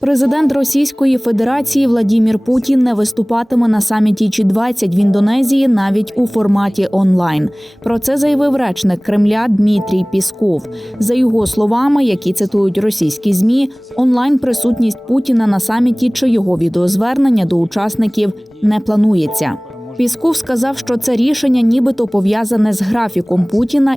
Президент Російської Федерації Владімір Путін не виступатиме на саміті G20 в Індонезії навіть у форматі онлайн. Про це заявив речник Кремля Дмитрій Пісков. За його словами, які цитують російські змі, онлайн присутність Путіна на саміті чи його відеозвернення до учасників не планується. Пісков сказав, що це рішення нібито пов'язане з графіком Путіна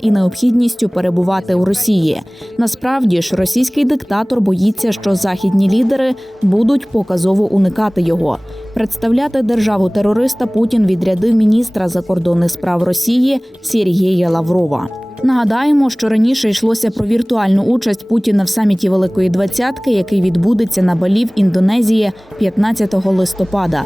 і необхідністю перебувати у Росії. Насправді ж російський диктатор боїться, що західні лідери будуть показово уникати його. Представляти державу терориста Путін відрядив міністра закордонних справ Росії Сергія Лаврова. Нагадаємо, що раніше йшлося про віртуальну участь Путіна в саміті Великої Двадцятки, який відбудеться на Балі в Індонезії 15 листопада.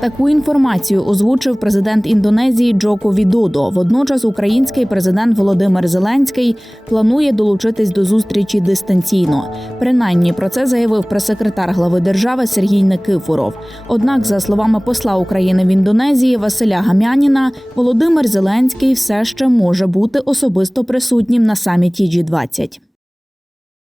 Таку інформацію озвучив президент Індонезії Джоко Відодо. Водночас український президент Володимир Зеленський планує долучитись до зустрічі дистанційно. Принаймні про це заявив прес-секретар глави держави Сергій Никифоров. Однак, за словами посла України в Індонезії Василя Гамяніна, Володимир Зеленський все ще може бути особисто присутнім на саміті G20.